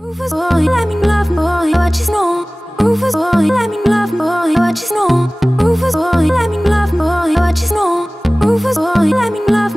Rufus boy, let me love boy, I just know. Rufus boy, let me love boy, I just know. Rufus boy, let me love boy, I just know. Rufus boy, let me love.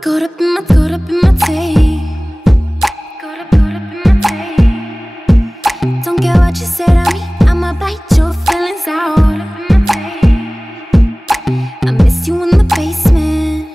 Caught up in my, caught up in my tape. Caught up, caught up in my tape. Don't care what you say to me, I'ma bite your feelings out. I miss you in the basement.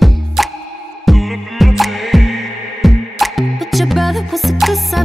But your brother was a good substitute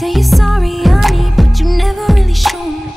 say you're sorry, honey, but you never really show me.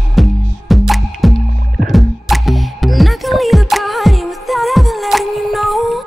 And I leave the party without ever letting you know.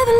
Ever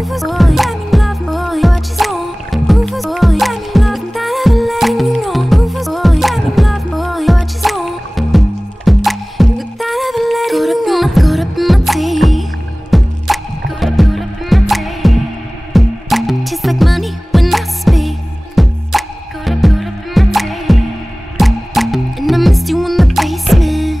you in the basement.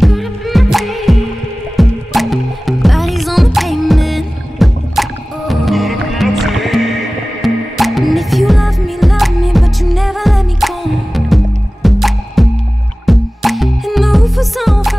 Caught up in my. Bodies on the pavement. And if you love me, love me, but you never let me go. And the roof was on.